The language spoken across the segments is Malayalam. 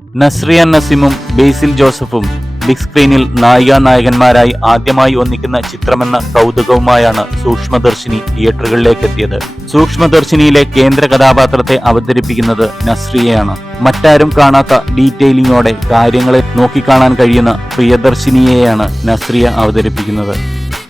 നസ്രിയ നസീമും ബേസിൽ ജോസഫും ബിഗ് സ്ക്രീനിൽ നായിക നായകന്മാരായി ആദ്യമായി ഒന്നിക്കുന്ന ചിത്രമെന്ന കൗതുകവുമായാണ് സൂക്ഷ്മദർശിനി തിയേറ്ററുകളിലേക്ക് എത്തിയത്. സൂക്ഷ്മദർശിനിയിലെ കേന്ദ്ര കഥാപാത്രത്തെ അവതരിപ്പിക്കുന്നത് നസ്രിയയാണ്. മറ്റാരും കാണാത്ത ഡീറ്റെയിലിംഗോടെ കാര്യങ്ങളെ നോക്കിക്കാണാൻ കഴിയുന്ന പ്രിയദർശിനിയെയാണ് നസ്രിയ അവതരിപ്പിക്കുന്നത്.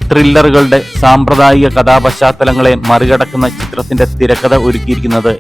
ത്രില്ലറുകളുടെ സാമ്പ്രദായിക കഥാപശ്ചാത്തലങ്ങളെ മറികടക്കുന്ന ചിത്രത്തിന്റെ തിരക്കഥ ഒരുക്കിയിരിക്കുന്നത്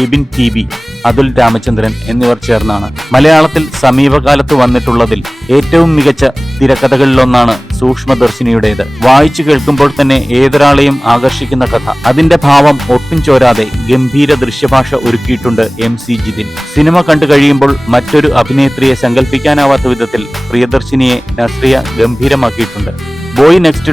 ലിബിൻ ടി അതുൽ രാമചന്ദ്രൻ എന്നിവർ ചേർന്നാണ്. മലയാളത്തിൽ സമീപകാലത്ത് വന്നിട്ടുള്ളതിൽ ഏറ്റവും മികച്ച തിരക്കഥകളിലൊന്നാണ് സൂക്ഷ്മദർശിനിയുടേത്. വായിച്ചു കേൾക്കുമ്പോൾ തന്നെ ഏതൊരാളെയും ആകർഷിക്കുന്ന കഥ. അതിന്റെ ഭാവം ഒട്ടും ചോരാതെ ഗംഭീര ദൃശ്യഭാഷ ഒരുക്കിയിട്ടുണ്ട് എം സി ജിതിൻ. സിനിമ കണ്ടു കഴിയുമ്പോൾ മറ്റൊരു അഭിനേത്രിയെ സങ്കല്പിക്കാനാവാത്ത വിധത്തിൽ പ്രിയദർശിനിയെ നസ്രിയ ഗംഭീരമാക്കിയിട്ടുണ്ട്. ബോയ് നെക്സ്റ്റ്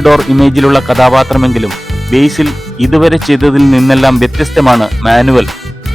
ഡോർ ഇമേജിലുള്ള കഥാപാത്രമെങ്കിലും ബേസിൽ ഇതുവരെ ചെയ്തതിൽ നിന്നെല്ലാം വ്യത്യസ്തമാണ് മാനുവൽ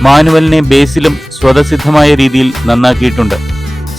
മാനുവലിനെ ബേസിലും സ്വതസിദ്ധമായ രീതിയിൽ നന്നാക്കിയിട്ടുണ്ട്.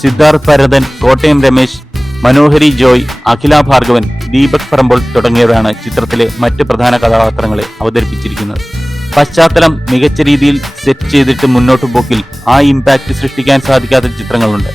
സിദ്ധാർത്ഥ് ഭരതൻ കോട്ടയം രമേശ് മനോഹരി ജോയ് അഖില ഭാർഗവൻ ദീപക് പറമ്പോൾ തുടങ്ങിയവരാണ് ചിത്രത്തിലെ മറ്റ് പ്രധാന കഥാപാത്രങ്ങളെ അവതരിപ്പിച്ചിരിക്കുന്നത്. പശ്ചാത്തലം മികച്ച രീതിയിൽ സെറ്റ് ചെയ്തിട്ട് മുന്നോട്ടു പോക്കിൽ ആ ഇമ്പാക്ട് സൃഷ്ടിക്കാൻ സാധിക്കാത്ത ചിത്രങ്ങളുണ്ട്.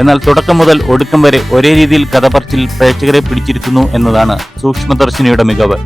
എന്നാൽ തുടക്കം മുതൽ ഒടുക്കം വരെ ഒരേ രീതിയിൽ കഥ പറച്ചിൽ പ്രേക്ഷകരെ പിടിച്ചിരുത്തുന്നു എന്നതാണ് സൂക്ഷ്മദർശിനിയുടെ മികവ്.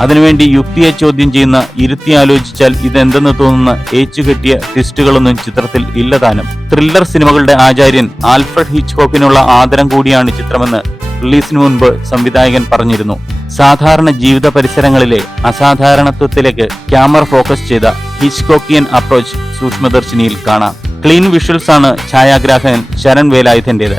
അതിനുവേണ്ടി യുക്തിയെ ചോദ്യം ചെയ്യുന്ന ഇരുത്തി ആലോചിച്ചാൽ ഇതെന്തെന്ന് തോന്നുന്ന ഏച്ചുകെട്ടിയ ട്വിസ്റ്റുകളൊന്നും ചിത്രത്തിൽ ഇല്ലതാനും ത്രില്ലർ സിനിമകളുടെ ആചാര്യൻ ആൽഫ്രഡ് ഹിച്ച്കോക്കിനുള്ള ആദരം കൂടിയാണ് ചിത്രമെന്ന് റിലീസിന് മുൻപ് സംവിധായകൻ പറഞ്ഞിരുന്നു. സാധാരണ ജീവിത പരിസരങ്ങളിലെ അസാധാരണത്വത്തിലേക്ക് ക്യാമറ ഫോക്കസ് ചെയ്ത ഹിച്ച്കോക്കിയൻ അപ്രോച്ച് സൂക്ഷ്മദർശിനിയിൽ കാണാം. ക്ലീൻ വിഷ്വൽസ് ആണ് ഛായാഗ്രാഹകൻ ശരൺ വേലായുധന്റേത്.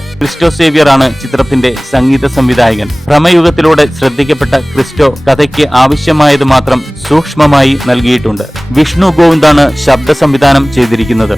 ക്രിസ്റ്റോ സേവിയർ ആണ് ചിത്രത്തിന്റെ സംഗീത സംവിധായകൻ. ഭ്രമയുഗത്തിലൂടെ ശ്രദ്ധിക്കപ്പെട്ട ക്രിസ്റ്റോ കഥയ്ക്ക് ആവശ്യമായത് മാത്രം സൂക്ഷ്മമായി നൽകിയിട്ടുണ്ട്. വിഷ്ണു ഗോവിന്ദാണ് ശബ്ദ സംവിധാനം ചെയ്തിരിക്കുന്നത്.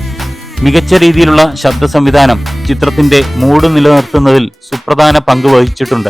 മികച്ച രീതിയിലുള്ള ശബ്ദ സംവിധാനം ചിത്രത്തിന്റെ മൂഡ് നിലനിർത്തുന്നതിൽ സുപ്രധാന പങ്ക് വഹിച്ചിട്ടുണ്ട്.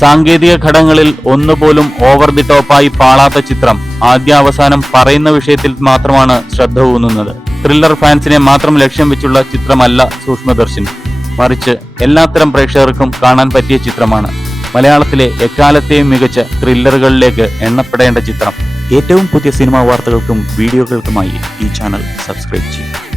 സാങ്കേതിക ഘടകങ്ങളിൽ ഒന്നുപോലും ഓവർ ദി ടോപ്പായി പാളാത്ത ചിത്രം ആദ്യാവസാനം പറയുന്ന വിഷയത്തിൽ മാത്രമാണ് ശ്രദ്ധ ഊന്നുന്നത്. ത്രില്ലർ ഫാൻസിനെ മാത്രം ലക്ഷ്യം വെച്ചുള്ള ചിത്രമല്ല സൂക്ഷ്മദർശിനി. മറിച്ച് എല്ലാത്തരം പ്രേക്ഷകർക്കും കാണാൻ പറ്റിയ ചിത്രമാണ് മലയാളത്തിലെ എക്കാലത്തെയും മികച്ച ത്രില്ലറുകളിലേക്ക് എണ്ണപ്പെടേണ്ട ചിത്രം. ഏറ്റവും പുതിയ സിനിമാ വാർത്തകൾക്കും വീഡിയോകൾക്കുമായി ഈ ചാനൽ സബ്സ്ക്രൈബ് ചെയ്യും